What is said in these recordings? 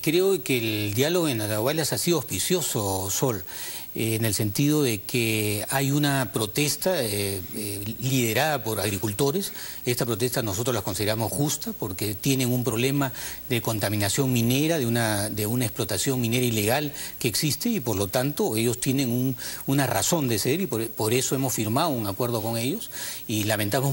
creo que el diálogo en Atahuallas ha sido auspicioso, Sol. Eh, en el sentido de que hay una protesta eh, eh, liderada por agricultores. Esta protesta nosotros la consideramos justa porque tienen un problema de contaminación minera, de una, de una explotación minera ilegal que existe y por lo tanto ellos tienen una razón de ser y por, eso hemos firmado un acuerdo con ellos y lamentamos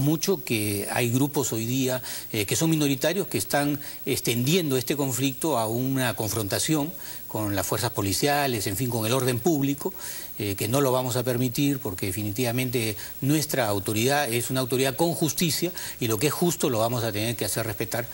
mucho que hay grupos hoy día que son minoritarios que están extendiendo este conflicto a una confrontación con las fuerzas policiales, en fin, con el orden público, eh, que no lo vamos a permitir porque definitivamente nuestra autoridad es una autoridad con justicia y lo que es justo lo vamos a tener que hacer respetar.